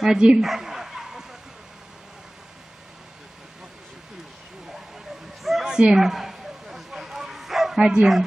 один, семь, один,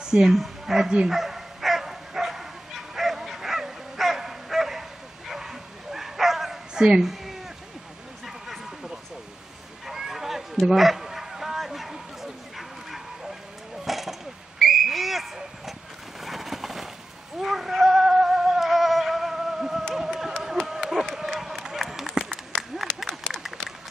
семь, один, семь, два,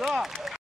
Good job.